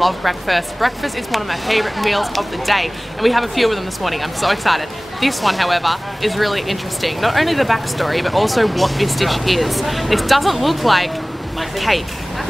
love breakfast. Breakfast is one of my favorite meals of the day, and we have a few of them this morning. I'm so excited. This one, however, is really interesting. Not only the backstory, but also what this dish is. This doesn't look like cake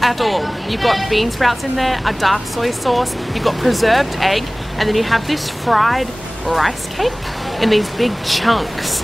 at all. You've got bean sprouts in there, a dark soy sauce, you've got preserved egg, and then you have this fried rice cake in these big chunks.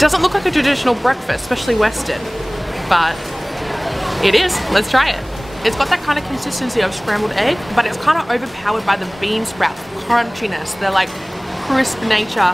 Doesn't look like a traditional breakfast, especially Western, but it is. Let's try it. It's got that kind of consistency of scrambled egg, but it's kind of overpowered by the bean sprout crunchiness. They're like crisp nature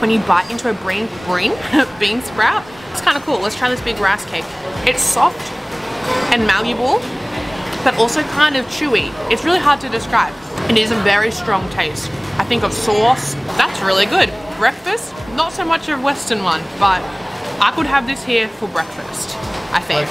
when you bite into a green, green bean sprout. It's kind of cool. Let's try this big rice cake. It's soft and malleable, but also kind of chewy. It's really hard to describe. It is a very strong taste. I think of sauce. That's really good. Breakfast, not so much a Western one, but I could have this here for breakfast, I think.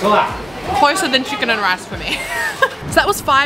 Closer than chicken and rice for me. so that was five